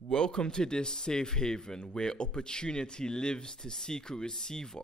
Welcome to this safe haven where opportunity lives to seek a receiver.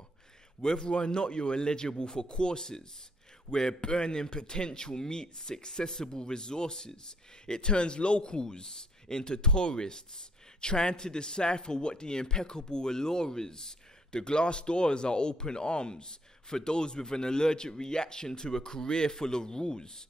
Whether or not you're eligible for courses, where burning potential meets accessible resources, it turns locals into tourists, trying to decipher what the impeccable allure is. The glass doors are open arms for those with an allergic reaction to a career full of rules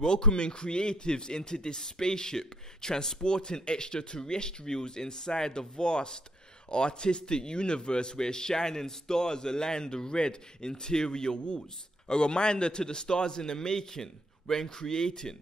welcoming creatives into this spaceship, transporting extraterrestrials inside the vast artistic universe where shining stars align the red interior walls. A reminder to the stars in the making when creating.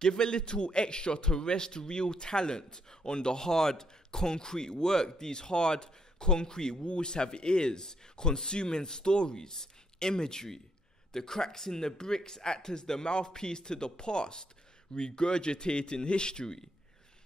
Give a little extraterrestrial talent on the hard concrete work. These hard concrete walls have ears, consuming stories, imagery, the cracks in the bricks act as the mouthpiece to the past, regurgitating history.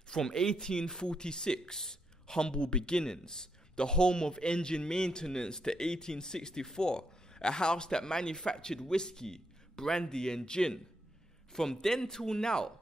From 1846, humble beginnings, the home of engine maintenance, to 1864, a house that manufactured whiskey, brandy, and gin. From then till now,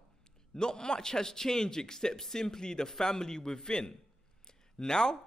not much has changed except simply the family within. Now,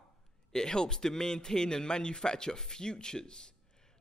it helps to maintain and manufacture futures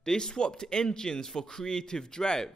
they swapped engines for creative drive,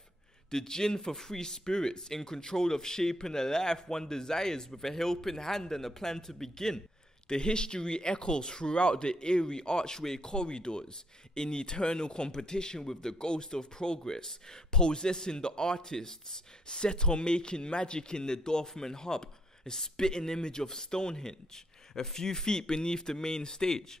the gin for free spirits in control of shaping a life one desires with a helping hand and a plan to begin. The history echoes throughout the eerie archway corridors in eternal competition with the ghost of progress, possessing the artists set on making magic in the Dorfman hub, a spitting image of Stonehenge, a few feet beneath the main stage.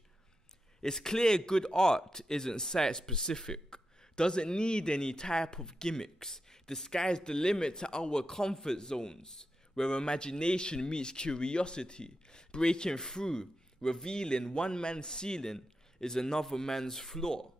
It's clear good art isn't site specific, doesn't need any type of gimmicks. Sky's the limit to our comfort zones, where imagination meets curiosity, breaking through, revealing one man's ceiling is another man's floor.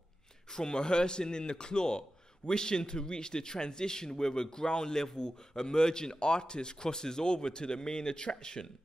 From rehearsing in the claw, wishing to reach the transition where a ground level emerging artist crosses over to the main attraction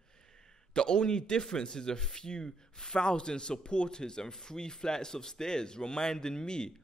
the only difference is a few thousand supporters and three flights of stairs, reminding me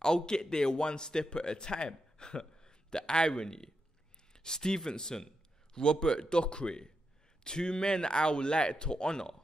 I'll get there one step at a time. the irony. Stephenson, Robert Dockray, two men I would like to honor.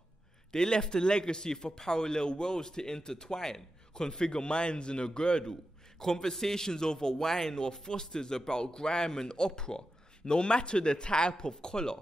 They left a legacy for parallel worlds to intertwine, configure minds in a girdle, conversations over wine or fosters about grime and opera, no matter the type of color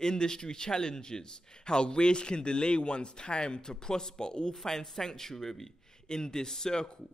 industry challenges, how race can delay one's time to prosper, all find sanctuary in this circle,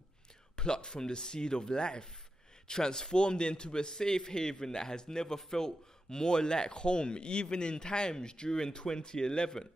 plucked from the seed of life, transformed into a safe haven that has never felt more like home, even in times during 2011.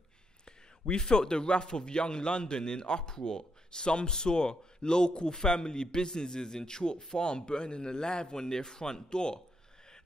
We felt the wrath of young London in uproar. Some saw local family businesses in Chalk Farm burning alive on their front door.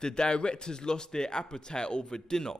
The directors lost their appetite over dinner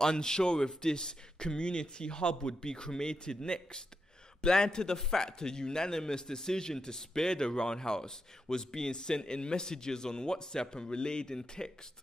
unsure if this community hub would be cremated next. Blind to the fact a unanimous decision to spare the roundhouse was being sent in messages on WhatsApp and relayed in text.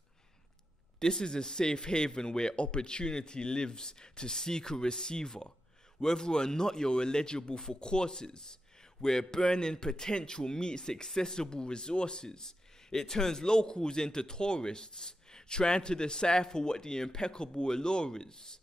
This is a safe haven where opportunity lives to seek a receiver, whether or not you're eligible for courses, where burning potential meets accessible resources. It turns locals into tourists, trying to decipher what the impeccable allure is.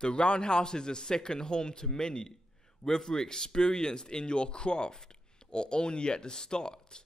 The roundhouse is a second home to many, whether experienced in your craft or only at the start.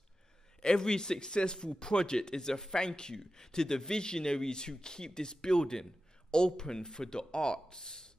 Every successful project is a thank you to the visionaries who keep this building open for the arts.